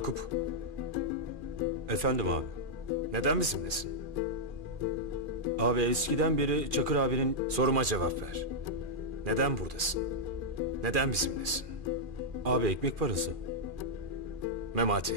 Yakup, Efendim abi. neden bizimlesin? Abi eskiden beri Çakır abinin... Soruma cevap ver. Neden buradasın? Neden bizimlesin? Abi ekmek parası. Memati.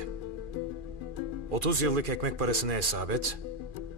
30 yıllık ekmek parasını hesap et.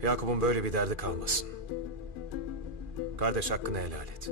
Yakup'un böyle bir derdi kalmasın. Kardeş hakkını helal et.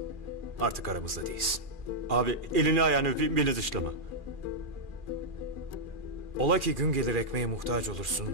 Artık aramızda değilsin. Abi elini ayağını öpeyim beni dışlama. Ola ki gün gelir ekmeğe muhtaç olursun.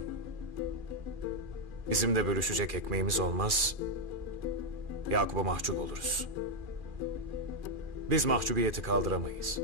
Bizim de bölüşecek ekmeğimiz olmaz. Yakup'a mahcup oluruz. Biz mahcubiyeti kaldıramayız.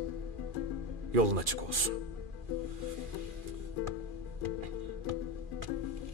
Yolun açık olsun.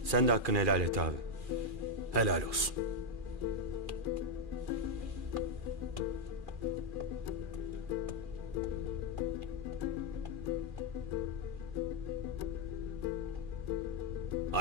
Sen de hakkını helal et abi. Helal olsun.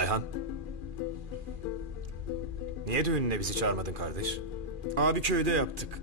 Ayhan. Niye düğününe bizi çağırmadın kardeş? Abi köyde yaptık.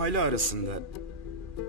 Aile arasında.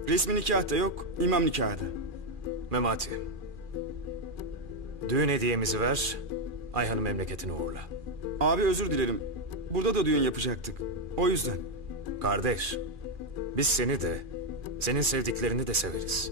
Resmi nikah da yok, imam nikahı da. Memati. Düğün hediyemizi ver. Ayhan'ı memleketine uğurla. Abi özür dilerim. Burada da düğün yapacaktık. O yüzden. Kardeş, biz seni de, senin sevdiklerini de severiz.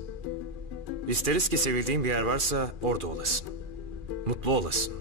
İsteriz ki sevildiğin bir yer varsa orada olasın. Mutlu olasın.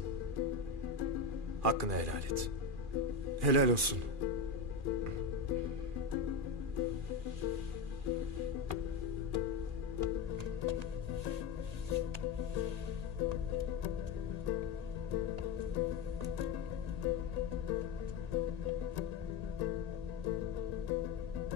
Hakkını helal et. Helal olsun.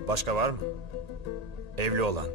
Başka var mı? Evli olan,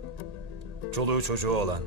çoluğu çocuğu olan,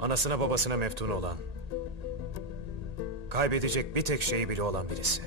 anasına babasına meftun olan, kaybedecek bir tek şeyi bile olan birisi.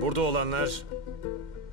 Burada olanlar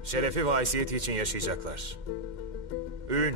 şerefi ve haysiyeti için yaşayacaklar. Ün,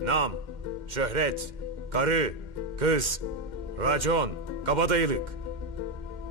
nam, şöhret, karı, kız, racon, kabadayılık,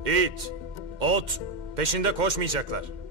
it, ot peşinde koşmayacaklar.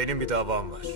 Benim bir davam var.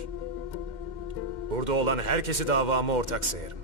Burada olan herkesi davama ortak sayarım.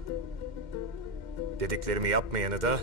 Dediklerimi yapmayanı da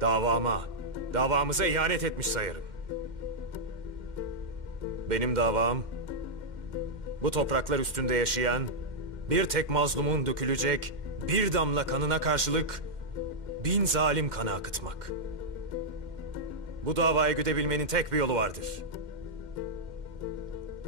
davama, davamıza ihanet etmiş sayarım. Benim davam bu topraklar üstünde yaşayan bir tek mazlumun dökülecek bir damla kanına karşılık bin zalim kanı akıtmak. Bu davayı güdebilmenin tek bir yolu vardır.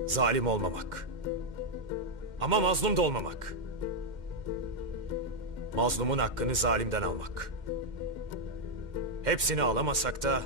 Zalim olmamak. Ama mazlum da olmamak. Mazlumun hakkını zalimden almak. Hepsini alamasak da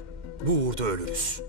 bu uğurda ölürüz.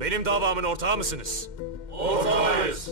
Benim davamın ortağı mısınız? Ortağıyız.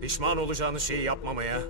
Pişman olacağınız şeyi yapmamaya,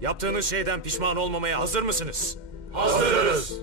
yaptığınız şeyden pişman olmamaya hazır mısınız? Hazırız.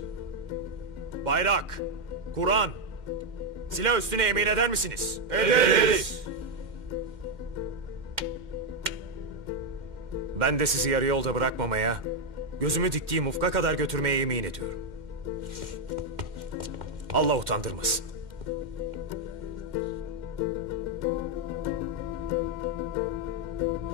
Bayrak, Kur'an, silah üstüne yemin eder misiniz? Ederiz. Ben de sizi yarı yolda bırakmamaya, gözümü diktiğim ufka kadar götürmeye yemin ediyorum. Allah utandırmasın.